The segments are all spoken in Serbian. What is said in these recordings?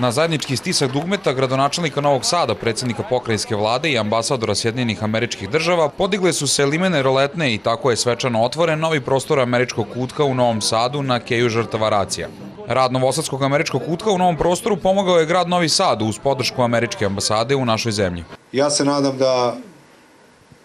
Na zajednički stisak dugmeta gradonačelnika Novog Sada, predsednika pokrajinske vlade i ambasadora Sjedinjenih američkih država podigle su se limene roletne i tako je svečano otvoren novi prostor američkog kutka u Novom Sadu na keju žrtava racija. Rad Novosadskog američkog kutka u novom prostoru pomogao je grad Novi Sad uz podršku američke ambasade u našoj zemlji. Ja se nadam da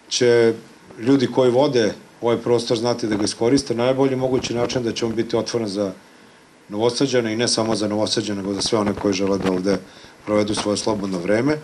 će ljudi koji vode ovaj prostor znati da ga iskoriste na najbolji mogući način, da će on biti otvoren za Novosađane i ne samo za Novosađane, nego za sve one koji žele da ovde provedu svoje slobodno vreme.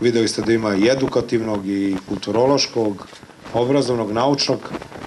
Videli ste da ima i edukativnog i kulturološkog, obrazovnog, naučnog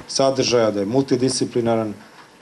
sadržaja, da je multidisciplinaran.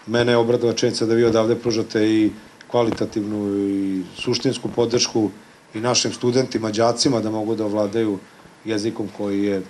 Mene je obradova činjenica da vi odavde pružate i kvalitativnu i suštinsku podršku i našim studentima, đacima da mogu da ovladaju jezikom koji je,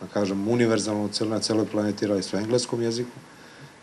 da kažem, univerzalno na celoj planeti radi sve engleskom jeziku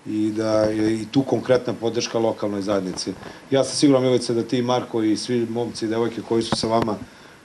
i da je i tu konkretna podrška lokalnoj zajednici. Ja sam siguran, Milice, da ti, Marko i svi momci i devojke koji su sa vama,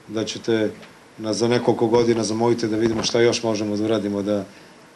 da ćete na, za nekoliko godina zamolite da vidimo šta još možemo da uradimo, da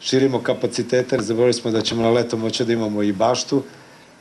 širimo kapacitete, jer smo da ćemo na leto moći da imamo i baštu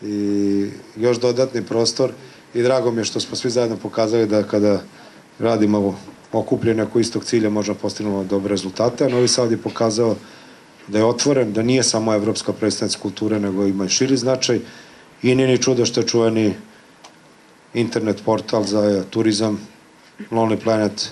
i još dodatni prostor i drago mi je što smo svi zajedno pokazali da kada radimo okupljeni oko istog cilja možemo postignemo dobre rezultate, a Novi Sad je pokazao da je otvoren, da nije samo evropska predstavnica kulture, nego ima i širi značaj i nije ni čudo što je čuveni internet portal za turizam Lonely Planet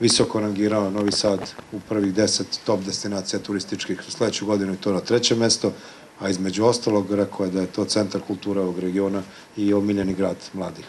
visoko rangirao Novi Sad u prvih deset top destinacija turističkih u sledeću godinu i to na treće mesto, a između ostalog rekao je da je to centar kulture ovog regiona i omiljeni grad mladih.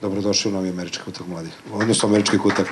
Dobrodošli u Novi američki kutak mladih, odnosno američki kutak.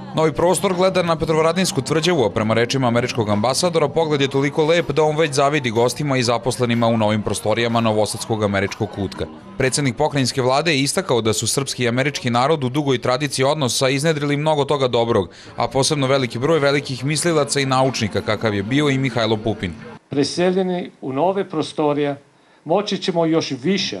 Novi prostor gleda na Petrovaradinsku tvrđavu, a prema rečima američkog ambasadora pogled je toliko lep da on već zavidi gostima i zaposlenima u novim prostorijama Novosadskog američkog kutka. Predsednik pokrajinske vlade je istakao da su srpski i američki narod u dugoj tradiciji odnosa iznedrili mnogo toga dobrog, a posebno veliki broj velikih mislilaca i naučnika kakav je bio i Mihajlo Pupin. Preseljeni u nove prostorije moći ćemo još više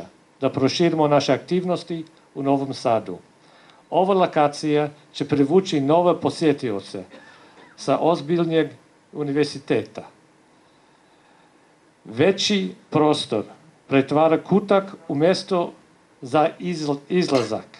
da proširimo naše aktivnosti u Novom Sadu. Ova lokacija će privući nove posjetioce sa ozbiljnjeg univerziteta. Veći prostor pretvara kutak u mesto za izlazak,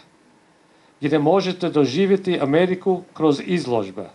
gdje možete doživjeti Ameriku kroz izložbe,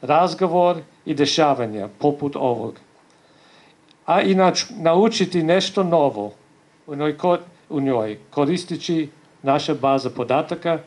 razgovor i dešavanja poput ovog. A i naučiti nešto novo u njoj, koristići naše baze podataka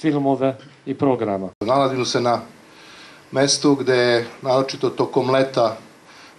filmove i programa. Nalazimo se na mestu gde naročito tokom leta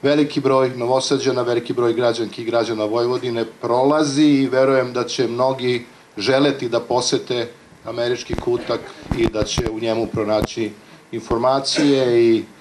veliki broj novosađana, veliki broj građanki i građana Vojvodine prolazi i verujem da će mnogi želeti da posete američki kutak i da će u njemu pronaći informacije i E,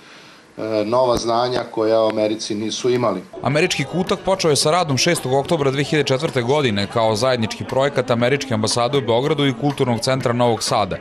nova znanja koja u Americi nisu imali. Američki kutak počeo je sa radom 6. oktobra 2004. godine kao zajednički projekat Američke ambasade u Beogradu i Kulturnog centra Novog Sada,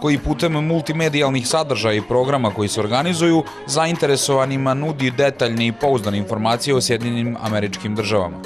koji putem multimedijalnih sadržaja i programa koji se organizuju zainteresovanima nudi detaljne i pouzdane informacije o Sjedinjenim američkim državama.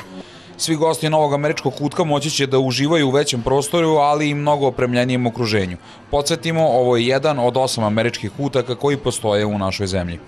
Svi gosti Novog američkog kutka moći će da uživaju u većem prostoru, ali i mnogo opremljenijem okruženju. Podsjetimo, ovo je jedan od osam američkih kutaka koji postoje u našoj zemlji.